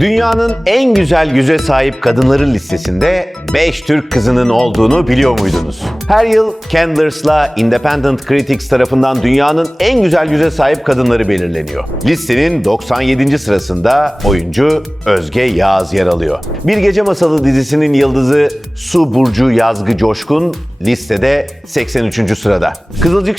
Dünyanın en güzel yüze sahip kadınların listesinde 5 Türk kızının olduğunu biliyor muydunuz? Her yıl Candlers'la Independent Critics tarafından dünyanın en güzel yüze sahip kadınları belirleniyor. Listenin 97. sırasında oyuncu Özge Yağız yer alıyor. Bir Gece Masalı dizisinin yıldızı Su Burcu Yazgı Coşkun listede 83. sırada. Kızılcık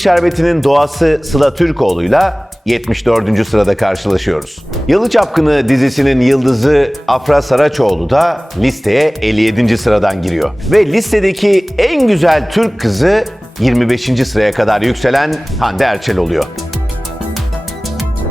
Şerbeti'nin doğası Sıla Türkoğlu'yla 74. sırada karşılaşıyoruz. Yalı Çapkını dizisinin yıldızı Afra Saraçoğlu da listeye 57. sıradan giriyor. Ve listedeki en güzel Türk kızı 25. sıraya kadar yükselen Hande Erçel oluyor.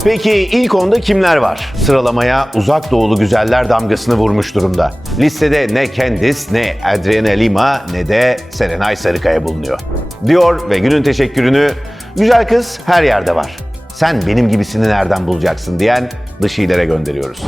Peki ilk onda kimler var? Sıralamaya uzak doğulu güzeller damgasını vurmuş durumda. Listede ne Candice, ne Adriana Lima, ne de Serenay Sarıkaya bulunuyor. Diyor ve günün teşekkürünü güzel kız her yerde var. Sen benim gibisini nereden bulacaksın diyen dışilere gönderiyoruz.